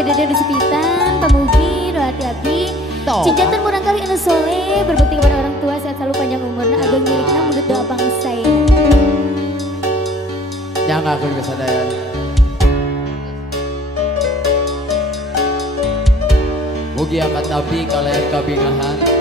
Siga Dede Sepitan, Pamugi, Rohati Abdi, Cincatan murang kali anu soleh, berbakti kepada orang tua, sehat selalu panjang umurna, ageng milikna, mulut doa bangsa ya. Jangan aku kesadaran. Mugi amat nabi kalian kabingahan.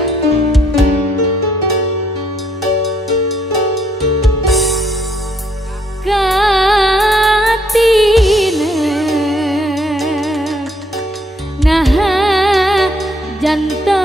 Jantan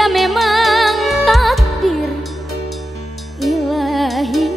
Dipikir dah memang takdir ilahi.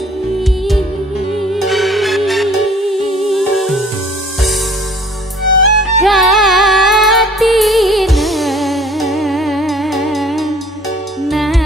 Nah.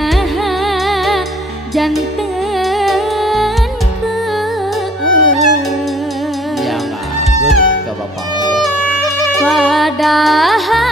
Padahal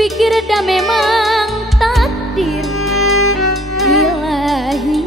Dipikir dah memang takdir. Ilahi.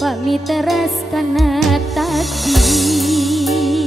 Pamit teras kana takdir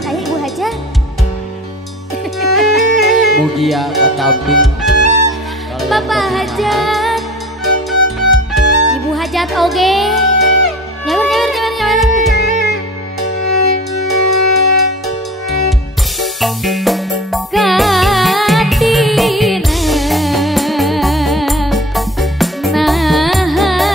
hajat, ayah ibu hajat. Mugia. Kalian Bapak hajat. Ibu hajat oge. Nyawer nyawer nyawer nyawer.